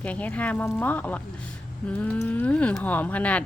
แกงเฮ็ดห้ามะเมาะวะอืมหอมขนาด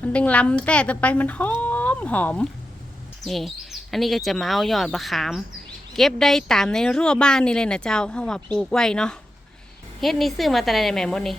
มันดึงลำแต่แต่ไปมันหอมหอมนี่อันนี้ก็จะมาเอายอดบะขาม เก็บได้ตามในรั้วบ้านนี่เลยนะเจ้าเพราะว่าปลูกไว้เนาะเฮ็ดนี่ซื้อมาแต่ไหนแม่หมดนี่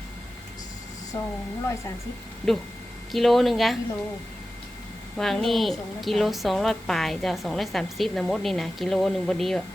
สองร้อยสามสิบดูกิโลหนึ่งกะกิโลวางนี่กิกิโลโลสองร้อยปลายเจ้าสองร้อยสามสิบนะมดนี่นะกิโลหนึ่งบดีวะ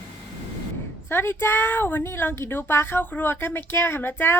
สวัสดีเจ้า วันนี้ลองกินดูปลาเข้าครัวกันแม่แก้วแฮมล้วเจ้า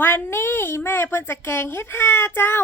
วันนี้แม่เพิ่นจะแกงเฮ็ดห้าเจ้า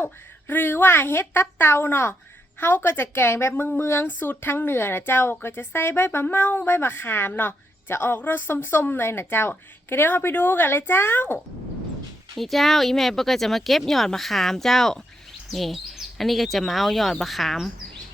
หรือว่าเฮ็ดตับเตาเนาะเฮาก็จะแกงแบบเมืองเมืองสูตรทางเหนือนะเจ้าก็จะใส่ใบบะเมาใบมะขามเนาะจะออกรสส้มๆเลยนะเจ้าก็เดี๋ยวเราไปดูกันเลยเจ้า นี่เจ้าอีแม่เพิ่นก็จะมาเก็บยอดมะขามเจ้า นี่ อันนี้ก็จะมาเอายอดมะขาม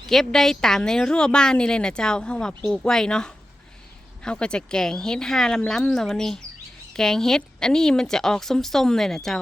เก็บได้ตามในรั้วบ้านนี่เลยนะเจ้าเพราะว่าปลูกไว้เนาะ เขาก็จะแกงเฮ็ดห้าล้ำๆเนาะวันนี้ แกงเฮ็ด อันนี้มันจะออกส้มๆเลยนะเจ้า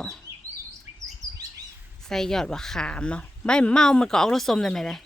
ใส่ยอดมะขามเนาะใบเมามันก็ออกรสส้มได้ไหมเลย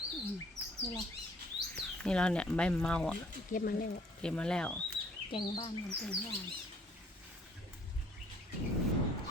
นี่แหละนี่เราเนี่ยใบเมาอะเก็บมาแล้วเก็บมาแล้วแกงบ้านมันเป็นบ้าน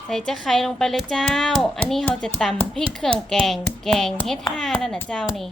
ใส่จะไคร้ลงไปเลยเจ้า อันนี้เขาจะตำพริกเครื่องแกง แกงเฮ็ดห้านั่นนะเจ้านี่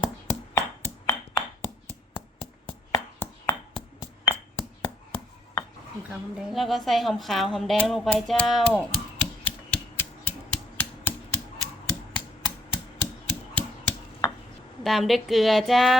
มีขาวหอมแดงแล้วก็ใส่หอมขาวหอมแดงลงไปเจ้า ตามด้วยเกลือเจ้า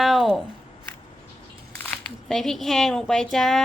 ใส่พริกแห้งลงไปเจ้า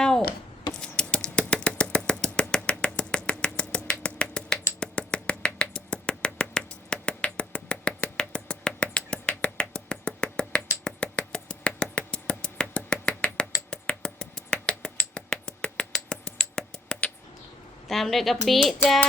ตามด้วยกะปิเจ้า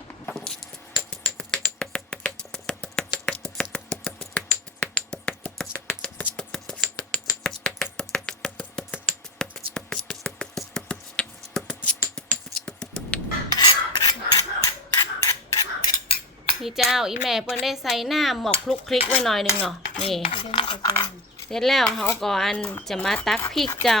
นี่เจ้าอีแม่เปิ้นได้ใส่หน้าหมอกคลุกคลิกไว้หน่อยหนึงเนาะนี่ไม่ได้ไม่กระซังเสร็จแล้วเขาก็อันจะมาตักพริกเจ้า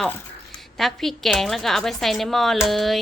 ตักพริกแกงแล้วก็เอาไปใส่ในหม้อเลย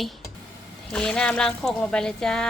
เทน้ำล้างโคกลงไปเลยเจ้า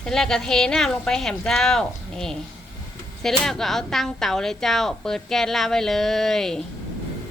เสร็จแล้วก็เทน้ำลงไปแหมเจ้า นี่ เสร็จแล้วก็เอาตั้งเตาเลยเจ้า เปิดแก๊สลาไว้เลย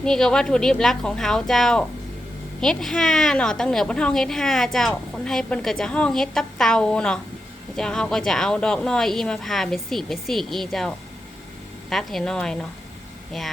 นี่ก็วัตถุดิบหลักของเขาเจ้า เฮ็ดห้าเนาะตั้งเหนือเป็นห้องเฮ็ดห้าเจ้า คนไทยเป็นก็จะห้องเฮ็ดตับเตาเนาะ เจ้าเขาก็จะเอาดอกน้อยอีมาพาเป็นสีกเป็นสีกอีเจ้า ตัดให้น้อยเนาะเนี่ย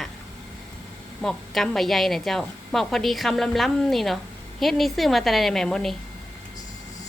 หมอกกำใบใหญ่นะเจ้าหมอกพอดีคำล้ำๆนี่เนาะ เฮ็ดนี่ซื้อมาแต่ไหนแม่หมดนี่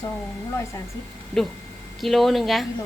สองร้อยสามสิบดู กิโลหนึ่งกะกิโล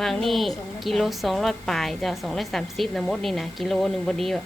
วางนี่กิกิโลโล200สองร้อยปลายเจ้าสองร้อยสามสิบนะมดนี่นะกิโลหนึ่งพอดีวะ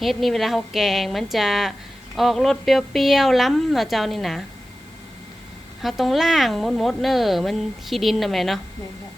เฮ็ดนี่เวลาเขาแกงมันจะออกรสเปรี้ยวๆล้ำเนาะเจ้านี่นะเขาต้องล่างมดๆเนอะมันขี้ดินนะแม่เนาะแม่นแบบ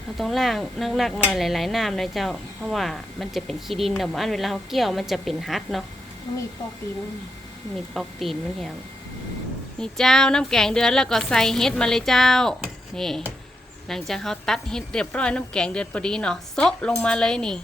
เขาต้องล่างนักๆหน่อยหลายๆน้ำนะเจ้า เพราะว่ามันจะเป็นขี้ดินเนาะอันเวลาเขาเกี่ยวมันจะเป็นฮัดเนาะมันมีปอกตีนมีปอกตีนมันแถว นี่เจ้าน้ำแกงเดือดแล้วก็ใส่เฮ็ดมาเลยเจ้า นี่ หลังจากเขาตัดเฮ็ดเรียบร้อยน้ำแกงเดือดพอดีเนาะโซะลงมาเลยนี่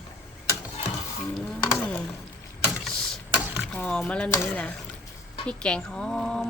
หอมมาแล้วนี่นะพี่แกงหอม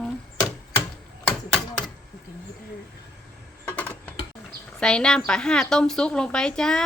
ใส่น้ำปลาห้าต้มซุกลงไปเจ้า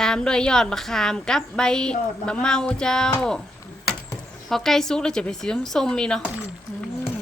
ตามด้วยยอดมะขามกับใบบะเมาเจ้า พอใกล้ซุกแล้วจะไปนสีส้มๆนี่เนาะอืม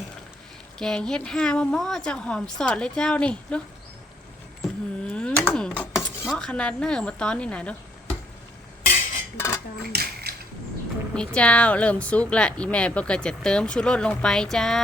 แกงเฮ็ดห้ามะหม้อเจ้าหอมสอดเลยเจ้านี่ดูอื้อหือเหมาะขนาดเนอมาตอนนี่นะดูกิจกรรมนี่เจ้าเริ่มซุกละอีแม่เปนก็จะเติมชูรสลงไปเจ้า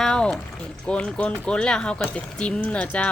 นี่กลนกลนกลแล้วเขาก็จะจิ้มเนอะเจ้า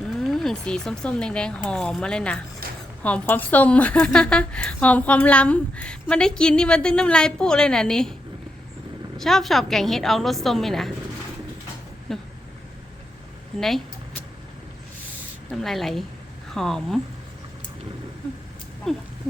อืมสีส้มๆแดงๆหอมมาเลยนะ หอมความส้ม หอมความล้ำมันได้กินนี่มันตึงน้ำลายปุเลยนะนี่ ชอบชอบแกงเห็ดออกรสส้มนี่นะดูเห็นไหมน้ำลายไหล หอม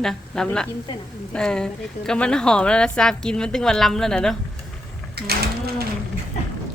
นะลำละกินแต่น่ะเออไม่ได้เติก็มันหอมแล้วนะซาบกินมันตึงวันลำแล้วนะเนาะอืม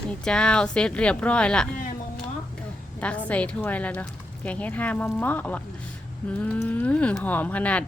นี่เจ้าเสร็จเรียบร้อยละห้ามอมอตักใส่ถ้วยแล้วเนาะแกงเฮ็ดห้ามะเมาะวะ อืมหอมขนาด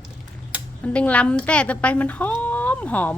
มันดึงลำแต่แต่ไปมันหอมหอม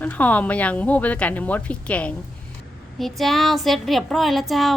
มันหอมมาอย่างหู้ไปจากการในมดพริกแกง นี่เจ้าเสร็จเรียบร้อยแล้วเจ้า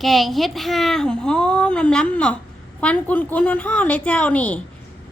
แกงเฮ็ดห่าหอมหอมๆล้ำเนาะควันกุนกุนๆห่อนเลยเจ้านี่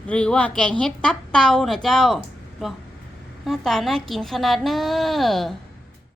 หรือว่าแกงเฮ็ดตับเตาเนะเจ้าดูหน้าตาน่ากินขนาดเน้อ